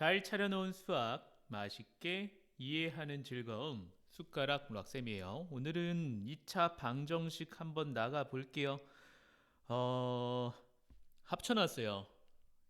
잘 차려놓은 수학 맛있게 이해하는 즐거움 숟가락 락쌤이에요. 오늘은 2차 방정식 한번 나가 볼게요. 어, 합쳐놨어요.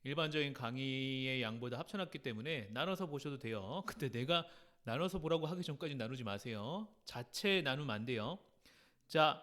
일반적인 강의의 양보다 합쳐놨기 때문에 나눠서 보셔도 돼요. 근데 내가 나눠서 보라고 하기 전까지 나누지 마세요. 자체 나누면 안 돼요. 자,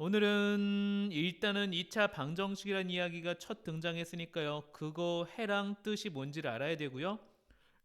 오늘은 일단은 2차 방정식이라는 이야기가 첫 등장했으니까요. 그거 해랑 뜻이 뭔지를 알아야 되고요.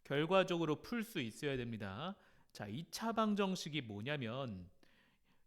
결과적으로 풀 수 있어야 됩니다. 자, 2차 방정식이 뭐냐면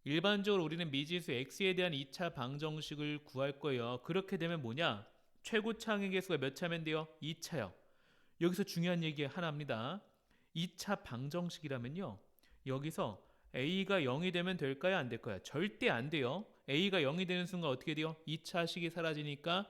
일반적으로 우리는 미지수 x에 대한 2차 방정식을 구할 거예요. 그렇게 되면 뭐냐? 최고차항의 개수가 몇 차면 돼요? 2차요. 여기서 중요한 얘기 하나입니다. 2차 방정식이라면요. 여기서 a가 0이 되면 될까요? 안 될까요? 절대 안 돼요. A가 0이 되는 순간 어떻게 돼요? 2차 식이 사라지니까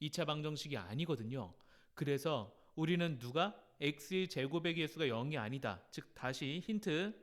2차 방정식이 아니거든요. 그래서 우리는 누가 x 제곱의 개수가 0이 아니다. 즉 다시 힌트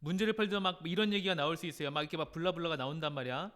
문제를 풀다 막 이런 얘기가 나올 수 있어요. 막 이렇게 막 블라블라가 나온단 말이야.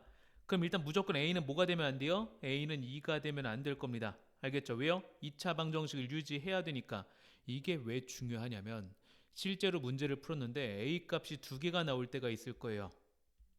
그럼 일단 무조건 a는 뭐가 되면 안 돼요? a는 2가 되면 안 될 겁니다. 알겠죠? 왜요? 2차 방정식을 유지해야 되니까. 이게 왜 중요하냐면 실제로 문제를 풀었는데 a 값이 두 개가 나올 때가 있을 거예요.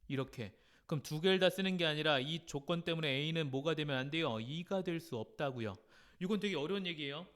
이렇게. 그럼 두 개를 다 쓰는 게 아니라 이 조건 때문에 a는 뭐가 되면 안 돼요? 2가 될 수 없다고요. 이건 되게 어려운 얘기예요.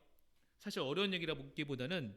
사실 어려운 얘기라 보기보다는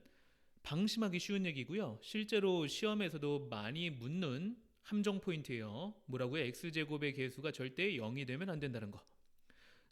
방심하기 쉬운 얘기고요. 실제로 시험에서도 많이 묻는 함정 포인트예요. 뭐라고요? x제곱의 개수가 절대 0이 되면 안 된다는 거.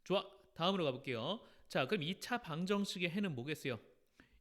좋아. 다음으로 가볼게요. 자, 그럼 2차 방정식의 해는 뭐겠어요?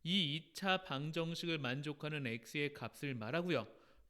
이 2차 방정식을 만족하는 x의 값을 말하고요.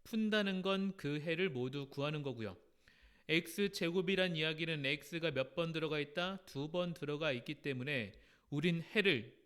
푼다는 건 그 해를 모두 구하는 거고요. x제곱이란 이야기는 x가 몇 번 들어가 있다? 두 번 들어가 있기 때문에 우린 해를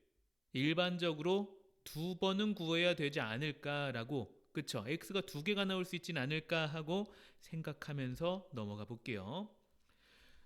일반적으로 두 번은 구해야 되지 않을까라고 그쵸? x가 두 개가 나올 수 있진 않을까 하고 생각하면서 넘어가 볼게요.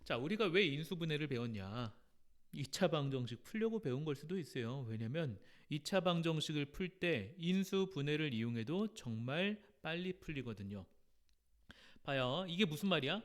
자, 우리가 왜 인수분해를 배웠냐? 2차 방정식 풀려고 배운 걸 수도 있어요. 왜냐면 2차 방정식을 풀 때 인수분해를 이용해도 정말 빨리 풀리거든요. 봐요. 이게 무슨 말이야?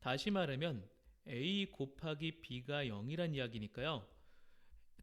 다시 말하면 a 곱하기 b가 0이란 이야기니까요.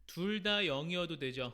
둘 다 0이어도 되죠.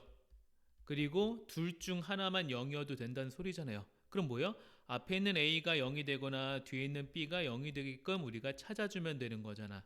그리고 둘 중 하나만 0이어도 된다는 소리잖아요. 그럼 뭐요? 앞에 있는 a가 0이 되거나 뒤에 있는 b가 0이 되게끔 우리가 찾아주면 되는 거잖아.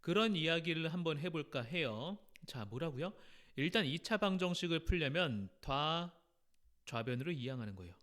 그런 이야기를 한번 해볼까 해요. 자, 뭐라고요? 일단 2차 방정식을 풀려면 다 좌변으로 이항하는 거예요.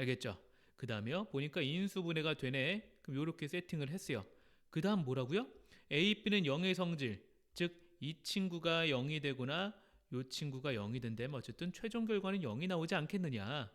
알겠죠? 그 다음에요. 보니까 인수분해가 되네. 그럼 이렇게 세팅을 했어요. 그 다음 뭐라고요? A, B는 0의 성질. 즉, 이 친구가 0이 되거나 이 친구가 0이 된다면 어쨌든 최종 결과는 0이 나오지 않겠느냐.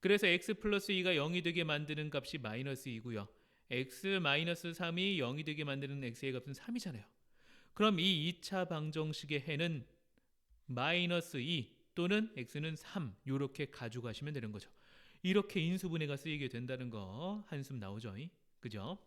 그래서 x 플러스 2가 0이 되게 만드는 값이 마이너스 2고요. x 마이너스 3이 0이 되게 만드는 x의 값은 3이잖아요. 그럼 이 2차 방정식의 해는 마이너스 2 또는 x는 3 이렇게 가져가시면 되는 거죠. 이렇게 인수분해가 쓰이게 된다는 거 한숨 나오죠. 그죠?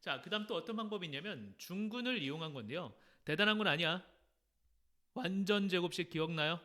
자, 그 다음 또 어떤 방법이 있냐면 중근을 이용한 건데요. 대단한 건 아니야. 완전 제곱식 기억나요?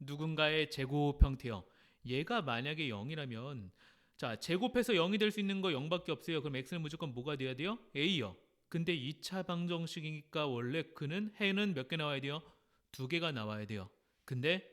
누군가의 제곱 형태요. 얘가 만약에 0이라면 자, 제곱해서 0이 될 수 있는 거 0밖에 없어요. 그럼 x는 무조건 뭐가 돼야 돼요? a요. 근데 2차 방정식이니까 원래 그는 해는 몇 개 나와야 돼요? 두 개가 나와야 돼요. 근데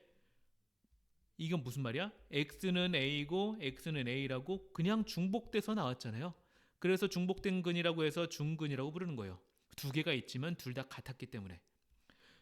이건 무슨 말이야? x는 a고 x는 a라고 그냥 중복돼서 나왔잖아요. 그래서 중복된 근이라고 해서 중근이라고 부르는 거예요. 두 개가 있지만 둘 다 같았기 때문에.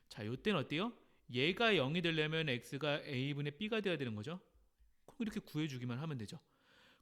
자, 요때는 어때요? 얘가 0이 되려면 x가 a분의 b가 돼야 되는 거죠. 그럼 이렇게 구해주기만 하면 되죠.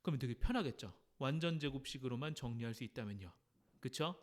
그러면 되게 편하겠죠. 완전 제곱식으로만 정리할 수 있다면요. 그쵸?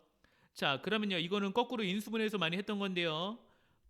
자, 그러면요. 이거는 거꾸로 인수분해에서 많이 했던 건데요.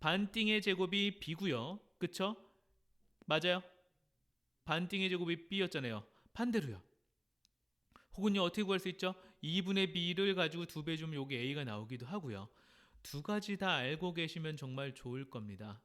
반띵의 제곱이 b고요. 그쵸? 맞아요? 반띵의 제곱이 b였잖아요. 반대로요. 혹은요. 어떻게 구할 수 있죠? 2분의 b를 가지고 두 배 주면 여기 a가 나오기도 하고요. 두 가지 다 알고 계시면 정말 좋을 겁니다.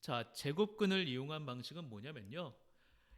자, 제곱근을 이용한 방식은 뭐냐면요.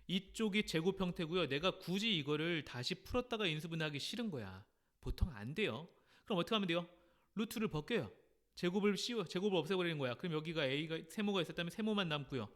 이쪽이 제곱 형태고요. 내가 굳이 이거를 다시 풀었다가 인수분해하기 싫은 거야. 보통 안 돼요. 그럼 어떻게 하면 돼요? 루트를 벗겨요. 제곱을 씌워 제곱을 없애버리는 거야. 그럼 여기가 a가 세모가 있었다면 세모만 남고요.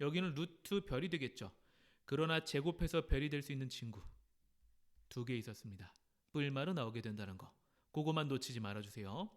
여기는 루트 별이 되겠죠. 그러나 제곱해서 별이 될 수 있는 친구 두 개 있었습니다. 뿔마로 나오게 된다는 거. 그거만 놓치지 말아주세요.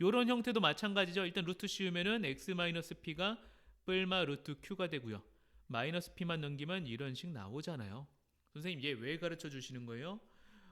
요런 형태도 마찬가지죠. 일단 루트 씌우면은 x-p가 뿔마 루트 q가 되고요. 마이너스 p만 넘기면 이런 식 나오잖아요. 선생님 얘 왜 가르쳐 주시는 거예요?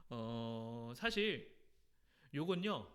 어 사실 요건요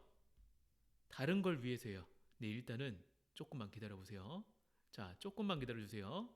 다른 걸 위해서요. 네 일단은 조금만 기다려 보세요. 자 조금만 기다려 주세요.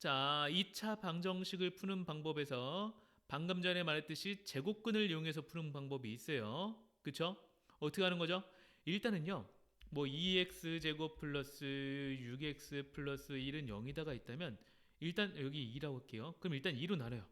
자 2차 방정식을 푸는 방법에서 방금 전에 말했듯이 제곱근을 이용해서 푸는 방법이 있어요. 그쵸? 어떻게 하는 거죠? 일단은요. 뭐 2x 제곱 플러스 6x 플러스 1은 0이다가 있다면 일단 여기 2라고 할게요. 그럼 일단 2로 나눠요.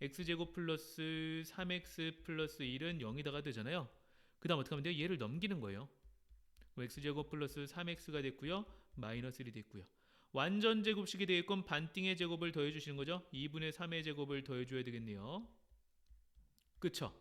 x 제곱 플러스 3x 플러스 1은 0이다가 되잖아요. 그 다음 어떻게 하면 돼요? 얘를 넘기는 거예요. 그럼 x 제곱 플러스 3x가 됐고요. 마이너스 1이 됐고요. 완전 제곱식이 되겠건 반띵의 제곱을 더해 주시는 거죠. 2분의 3의 제곱을 더해 줘야 되겠네요. 그쵸?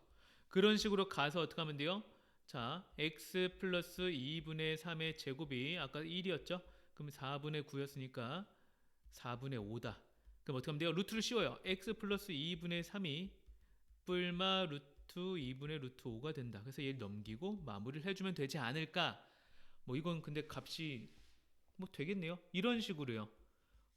그런 식으로 가서 어떻게 하면 돼요? 자, x 플러스 2분의 3의 제곱이 아까 1이었죠? 그럼 4분의 9였으니까 4분의 5다. 그럼 어떻게 하면 돼요? 루트를 씌워요. x 플러스 2분의 3이 뿔마 루트 2분의 루트 5가 된다. 그래서 얘를 넘기고 마무리를 해주면 되지 않을까? 뭐 이건 근데 값이 뭐 되겠네요. 이런 식으로요.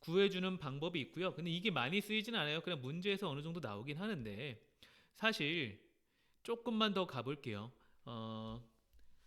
구해주는 방법이 있고요. 근데 이게 많이 쓰이진 않아요. 그냥 문제에서 어느 정도 나오긴 하는데 사실 조금만 더 가볼게요. 어,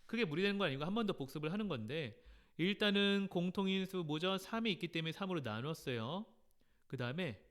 크게 무리되는 건 아니고 한 번 더 복습을 하는 건데 일단은 공통인수 뭐죠? 3이 있기 때문에 3으로 나눴어요. 그 다음에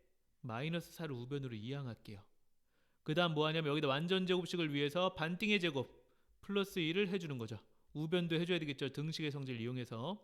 마이너스 4를 우변으로 이항할게요. 그 다음 뭐 하냐면 여기다 완전 제곱식을 위해서 반띵의 제곱 플러스 1을 해주는 거죠. 우변도 해줘야 되겠죠. 등식의 성질을 이용해서.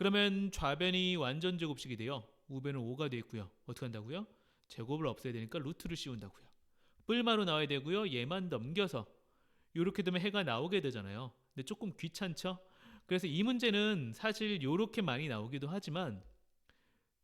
그러면 좌변이 완전 제곱식이 돼요. 우변은 5가 돼 있고요. 어떻게 한다고요? 제곱을 없애야 되니까 루트를 씌운다고요. 뿔마로 나와야 되고요. 얘만 넘겨서 이렇게 되면 해가 나오게 되잖아요. 근데 조금 귀찮죠? 그래서 이 문제는 사실 이렇게 많이 나오기도 하지만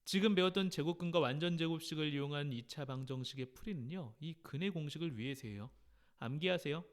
지금 배웠던 제곱근과 완전 제곱식을 이용한 2차 방정식의 풀이는요. 이 근의 공식을 위해서예요. 암기하세요.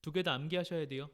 두 개 다 암기하셔야 돼요.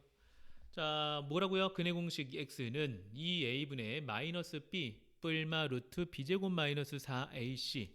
자, 뭐라고요? 근의 공식 x는 2a분의 마이너스 b 뿔마 루트 b제곱 마이너스 4ac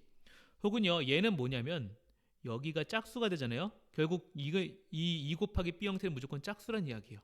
혹은요 얘는 뭐냐면 여기가 짝수가 되잖아요. 결국 이거 이, 2 곱하기 b 형태는 무조건 짝수란 이야기예요.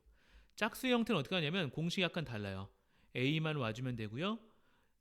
짝수 형태는 어떻게 하냐면 공식이 약간 달라요. a만 와주면 되고요.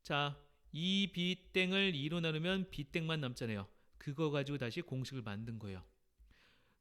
자, 2b 땡을 2로 나누면 b 땡만 남잖아요. 그거 가지고 다시 공식을 만든 거예요.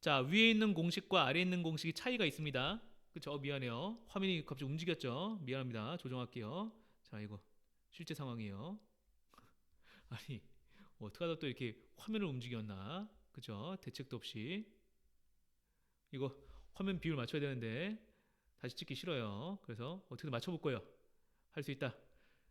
자, 위에 있는 공식과 아래에 있는 공식이 차이가 있습니다. 그쵸? 어, 미안해요. 화면이 갑자기 움직였죠? 미안합니다. 조정할게요. 자, 이거 실제 상황이에요. 아니, 어떡하다 또 이렇게 화면을 움직였나? 그죠? 대책도 없이. 이거 화면 비율 맞춰야 되는데 다시 찍기 싫어요. 그래서 어떻게든 맞춰볼 거예요. 할 수 있다.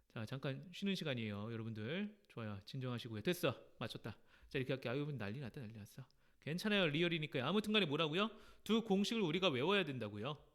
자, 잠깐 쉬는 시간이에요. 여러분들. 좋아요. 진정하시고요. 됐어. 맞췄다. 자, 이렇게 할게. 아유, 난리 났다. 난리 났어. 괜찮아요. 리얼이니까요. 아무튼 간에 뭐라고요? 두 공식을 우리가 외워야 된다고요.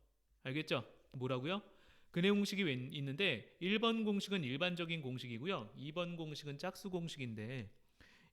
알겠죠? 뭐라고요? 근의 공식이 웬- 있는데 1번 공식은 일반적인 공식이고요. 2번 공식은 짝수 공식인데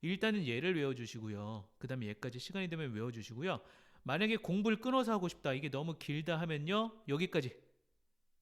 일단은 얘를 외워주시고요. 그 다음에 얘까지 시간이 되면 외워주시고요. 만약에 공부를 끊어서 하고 싶다. 이게 너무 길다 하면요. 여기까지.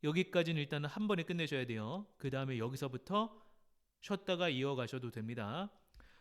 여기까지는 일단은 한 번에 끝내셔야 돼요. 그 다음에 여기서부터 쉬었다가 이어가셔도 됩니다.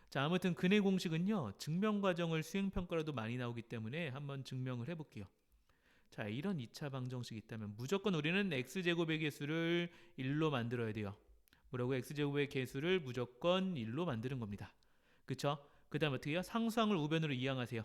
자, 아무튼 근의 공식은요. 증명 과정을 수행 평가로도 많이 나오기 때문에 한번 증명을 해볼게요. 자, 이런 2차 방정식이 있다면 무조건 우리는 x제곱의 개수를 1로 만들어야 돼요. 뭐라고 x제곱의 개수를 무조건 1로 만드는 겁니다. 그쵸? 그 다음 어떻게 해요? 상수항을 우변으로 이항하세요.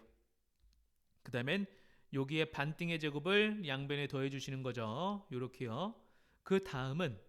그 다음엔 여기에 반띵의 제곱을 양변에 더해 주시는 거죠. 요렇게요. 그 다음은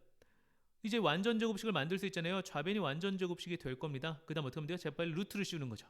이제 완전 제곱식을 만들 수 있잖아요. 좌변이 완전 제곱식이 될 겁니다. 그 다음 어떻게 하면 돼요? 재빨리 루트를 씌우는 거죠.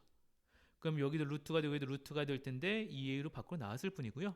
그럼 여기도 루트가 되고 여기도 루트가 될 텐데 2a로 밖으로 나왔을 뿐이고요.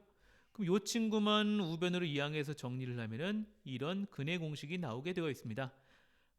그럼 요 친구만 우변으로 이항해서 정리를 하면은 이런 근의 공식이 나오게 되어 있습니다.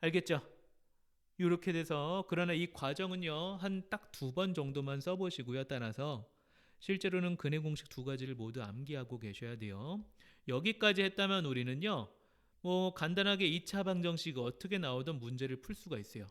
알겠죠? 이렇게 돼서 그러나 이 과정은요 한 딱 두 번 정도만 써보시고요 따라서 실제로는 근의 공식 두 가지를 모두 암기하고 계셔야 돼요 여기까지 했다면 우리는요 뭐 간단하게 2차 방정식 어떻게 나오던 문제를 풀 수가 있어요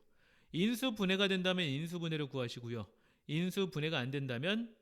인수 분해가 된다면 인수 분해를 구하시고요 인수 분해가 안 된다면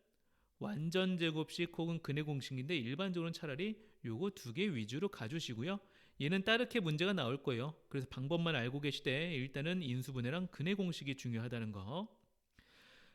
완전 제곱식 혹은 근의 공식인데 일반적으로는 차라리 요거 두 개 위주로 가주시고요 얘는 따르게 문제가 나올 거예요. 그래서 방법만 알고 계시되 일단은 인수분해랑 근의 공식이 중요하다는 거.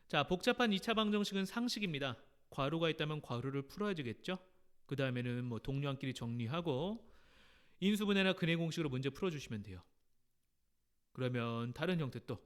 자, 복잡한 2차 방정식은 상식입니다. 괄호가 있다면 괄호를 풀어야겠죠. 그 다음에는 뭐 동료한끼리 정리하고 인수분해나 근해 공식으로 문제 풀어주시면 돼요. 그러면 다른 형태 또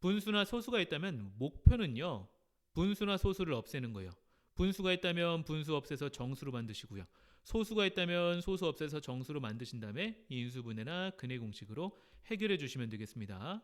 분수나 소수가 있다면 목표는요. 분수나 소수를 없애는 거예요. 분수가 있다면 분수 없애서 정수로 만드시고요. 소수가 있다면 소수 없애서 정수로 만드신 다음에 인수분해나 근해 공식으로 해결해 주시면 되겠습니다.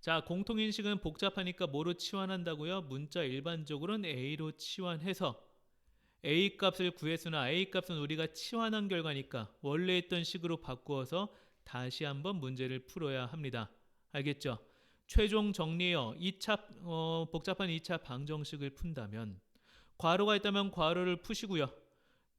자, 공통인식은 복잡하니까 뭐로 치환한다고요? 문자 일반적으로는 A로 치환해서 A 값을 구했으나 A 값은 우리가 치환한 결과니까 원래 있던 식으로 바꾸어서 다시 한번 문제를 풀어야 합니다. 알겠죠? 최종 정리해요. 2차 어, 복잡한 2차 방정식을 푼다면 괄호가 있다면 괄호를 푸시고요.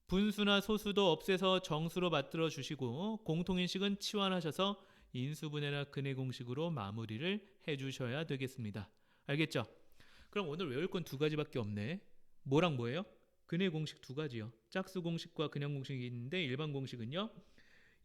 분수나 소수도 없애서 정수로 만들어 주시고 공통인식은 치환하셔서 인수분해나 근해 공식으로 마무리를 해 주셔야 되겠습니다. 알겠죠? 그럼 오늘 외울 건 두 가지밖에 없네. 뭐랑 뭐예요? 근해 공식 두 가지요. 짝수 공식과 그냥 공식이 있는데 일반 공식은요.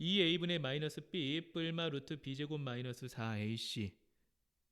2a분의 마이너스 b 뿔마 루트 b제곱 마이너스 4ac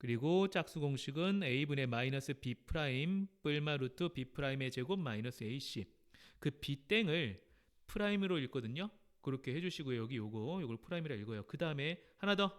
그리고 짝수 공식은 a분의 마이너스 b 프라임 뿔마 루트 b 프라임의 제곱 마이너스 ac 그 b 땡을 프라임으로 읽거든요. 그렇게 해주시고요. 여기 요거 요걸 프라임이라 읽어요. 그 다음에 하나 더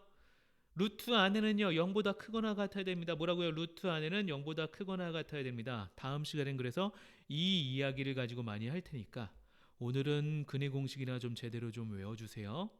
루트 안에는요 0보다 크거나 같아야 됩니다. 뭐라고요? 루트 안에는 0보다 크거나 같아야 됩니다. 다음 시간엔 그래서 이 이야기를 가지고 많이 할 테니까 오늘은 근해 공식이나 좀 제대로 좀 외워주세요.